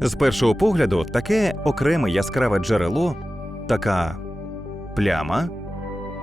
З першого погляду, таке окреме яскраве джерело, така пляма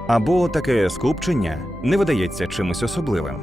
або таке скупчення не видається чимось особливим.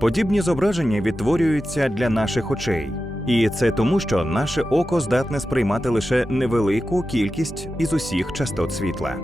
Подібні зображення відтворюються для наших очей, і це тому, що наше око здатне сприймати лише невелику кількість із усіх частот світла.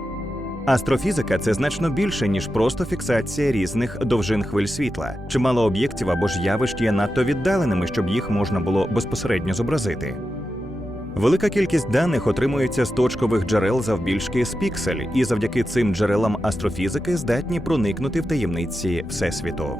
Астрофізика це значно більше, ніж просто фіксація різних довжин хвиль світла. Чимало об'єктів або ж явищ є надто віддаленими, щоб їх можна було безпосередньо зобразити. Велика кількість даних отримується з точкових джерел завбільшки з піксель, і завдяки цим джерелам астрофізики здатні проникнути в таємниці Всесвіту.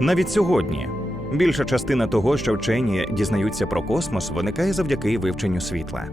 Навіть сьогодні більша частина того, що вчені дізнаються про космос, виникає завдяки вивченню світла.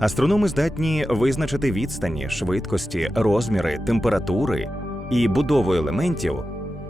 Астрономи здатні визначити відстані, швидкості, розміри, температури і будову елементів,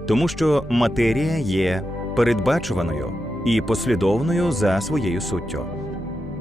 тому що матерія є передбачуваною і послідовною за своєю суттю.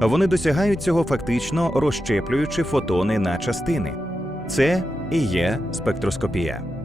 Вони досягають цього фактично розщеплюючи фотони на частини. Це і є спектроскопія.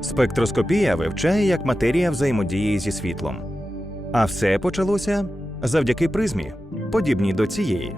Спектроскопія вивчає, як матерія взаємодіє зі світлом. А все почалося завдяки призмі, подібній до цієї.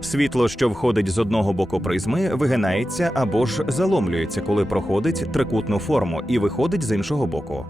Світло, що входить з одного боку призми, вигинається або ж заломлюється, коли проходить трикутну форму і виходить з іншого боку.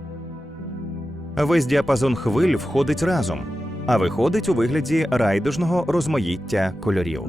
Весь діапазон хвиль входить разом, а виходить у вигляді райдужного розмаїття кольорів.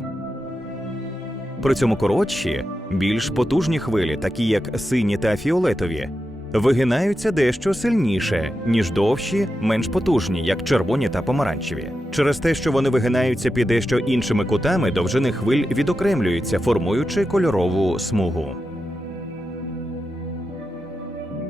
При цьому коротші, більш потужні хвилі, такі як сині та фіолетові, вигинаються дещо сильніше, ніж довші, менш потужні, як червоні та помаранчеві. Через те, що вони вигинаються під дещо іншими кутами, довжини хвиль відокремлюються, формуючи кольорову смугу.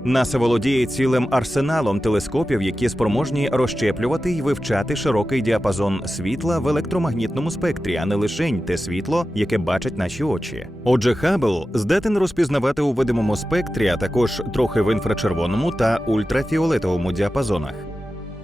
НАСА володіє цілим арсеналом телескопів, які спроможні розщеплювати і вивчати широкий діапазон світла в електромагнітному спектрі, а не лишень те світло, яке бачать наші очі. Отже, Хаббл здатен розпізнавати у видимому спектрі, а також трохи в інфрачервоному та ультрафіолетовому діапазонах.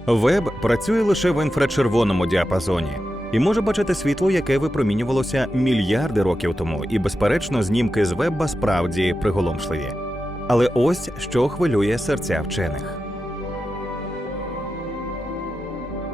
Веб працює лише в інфрачервоному діапазоні і може бачити світло, яке випромінювалося мільярди років тому, і безперечно, знімки з веба справді приголомшливі. Але ось що хвилює серця вчених.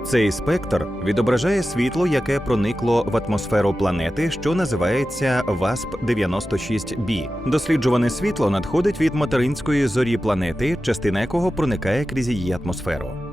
Цей спектр відображає світло, яке проникло в атмосферу планети, що називається васп 96 b Досліджуване світло надходить від материнської зорі планети, частина якого проникає крізь її атмосферу.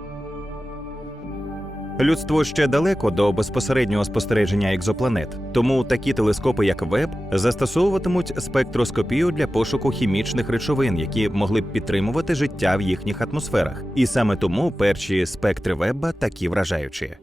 Людство ще далеко до безпосереднього спостереження екзопланет, тому такі телескопи, як Веб, застосовуватимуть спектроскопію для пошуку хімічних речовин, які могли б підтримувати життя в їхніх атмосферах. І саме тому перші спектри Вебба такі вражаючі.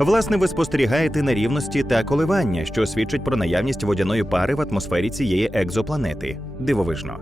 Власне, ви спостерігаєте нерівності та коливання, що свідчать про наявність водяної пари в атмосфері цієї екзопланети. Дивовижно.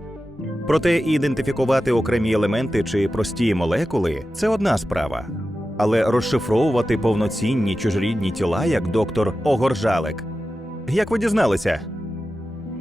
Проте ідентифікувати окремі елементи чи прості молекули це одна справа. Але розшифровувати повноцінні чужорідні тіла, як доктор Огоржалек. Як ви дізналися?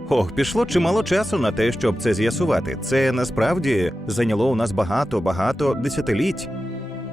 Ох, пішло чимало часу на те, щоб це з'ясувати. Це насправді зайняло у нас багато багато десятиліть,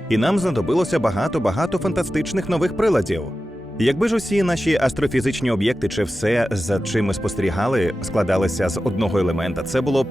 і нам знадобилося багато багато фантастичних нових приладів. Якби ж усі наші астрофізичні об'єкти чи все, за чим ми спостерігали, складалися з одного елемента, це було б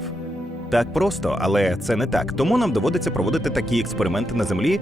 так просто, але це не так. Тому нам доводиться проводити такі експерименти на землі,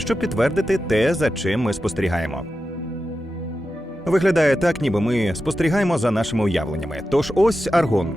щоб підтвердити те, за чим ми спостерігаємо. Виглядає так, ніби ми спостерігаємо за нашими уявленнями. Тож ось аргон.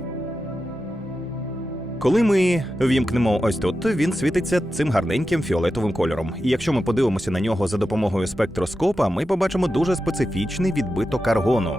Коли ми вімкнемо ось тут, він світиться цим гарненьким фіолетовим кольором. І якщо ми подивимося на нього за допомогою спектроскопа, ми побачимо дуже специфічний відбиток аргону.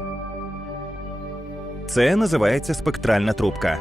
Це називається спектральна трубка.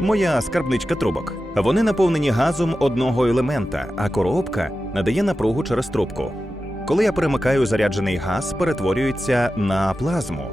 Моя скарбничка трубок. Вони наповнені газом одного елемента, а коробка надає напругу через трубку. Коли я перемикаю заряджений газ, перетворюється на плазму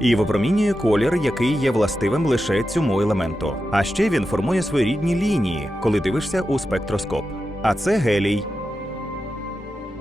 і випромінює колір, який є властивим лише цьому елементу. А ще він формує своєрідні лінії, коли дивишся у спектроскоп. А це гелій.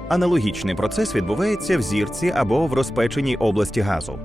Аналогічний процес відбувається в зірці або в розпеченій області газу.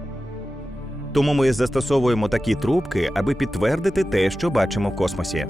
Тому ми застосовуємо такі трубки, аби підтвердити те, що бачимо в космосі.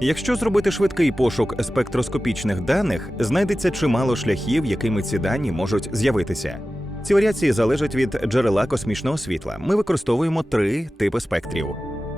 Якщо зробити швидкий пошук спектроскопічних даних, знайдеться чимало шляхів, якими ці дані можуть з'явитися. Ці варіації залежать від джерела космічного світла. Ми використовуємо три типи спектрів: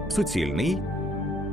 суцільний,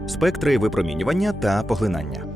спектри випромінювання та поглинання.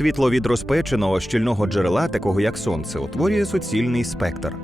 Світло від розпеченого щільного джерела, такого як сонце, утворює суцільний спектр.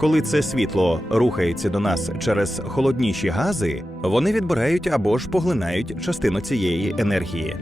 Коли це світло рухається до нас через холодніші гази, вони відбирають або ж поглинають частину цієї енергії.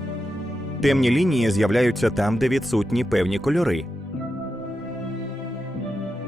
Темні лінії з'являються там, де відсутні певні кольори.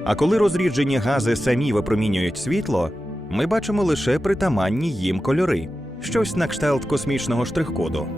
А коли розріджені гази самі випромінюють світло, ми бачимо лише притаманні їм кольори, щось на кшталт космічного штрих-коду.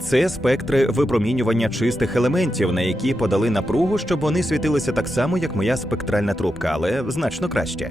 Це спектри випромінювання чистих елементів, на які подали напругу, щоб вони світилися так само, як моя спектральна трубка, але значно краще.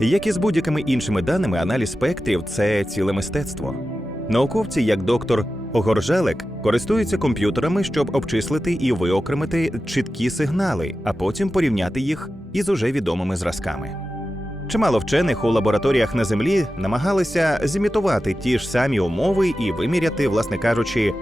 Як і з будь-якими іншими даними, аналіз спектрів це ціле мистецтво. Науковці, як доктор Огоржелек, користуються комп'ютерами, щоб обчислити і виокремити чіткі сигнали, а потім порівняти їх із уже відомими зразками. Чимало вчених у лабораторіях на землі намагалися зімітувати ті ж самі умови і виміряти, власне кажучи,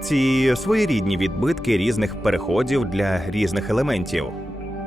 ці своєрідні відбитки різних переходів для різних елементів.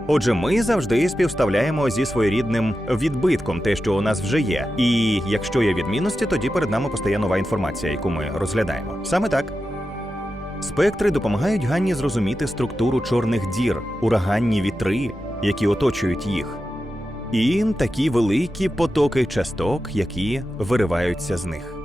Отже, ми завжди співставляємо зі своєрідним відбитком те, що у нас вже є. І якщо є відмінності, тоді перед нами постає нова інформація, яку ми розглядаємо. Саме так. Спектри допомагають Ганні зрозуміти структуру чорних дір, ураганні вітри, які оточують їх, і такі великі потоки часток, які вириваються з них.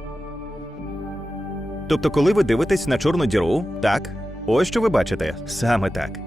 Тобто, коли ви дивитесь на чорну діру, так, ось що ви бачите, саме так.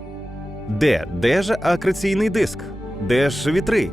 Де? Де ж акреційний диск? Де ж вітри?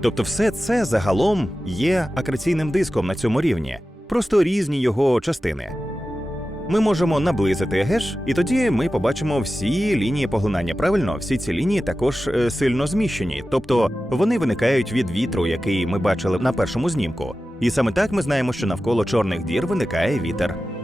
Тобто, все це загалом є акреційним диском на цьому рівні, просто різні його частини. Ми можемо наблизити геш, і тоді ми побачимо всі лінії поглинання. Правильно, всі ці лінії також е, сильно зміщені, тобто вони виникають від вітру, який ми бачили на першому знімку. І саме так ми знаємо, що навколо чорних дір виникає вітер.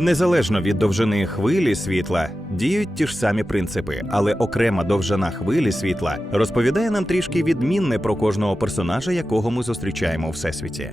Незалежно від довжини хвилі світла діють ті ж самі принципи, але окрема довжина хвилі світла розповідає нам трішки відмінне про кожного персонажа, якого ми зустрічаємо у всесвіті.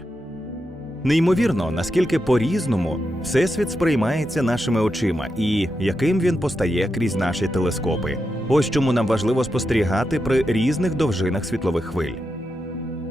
Неймовірно, наскільки по-різному всесвіт сприймається нашими очима і яким він постає крізь наші телескопи. Ось чому нам важливо спостерігати при різних довжинах світлових хвиль.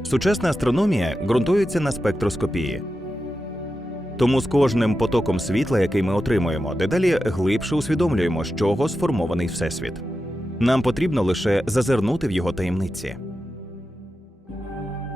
Сучасна астрономія ґрунтується на спектроскопії. Тому з кожним потоком світла, який ми отримуємо, дедалі глибше усвідомлюємо, з чого сформований всесвіт. Нам потрібно лише зазирнути в його таємниці.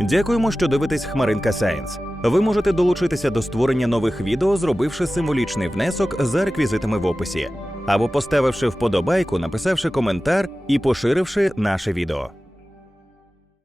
Дякуємо, що дивитесь Хмаринка Сайенс. Ви можете долучитися до створення нових відео, зробивши символічний внесок за реквізитами в описі, або поставивши вподобайку, написавши коментар і поширивши наше відео.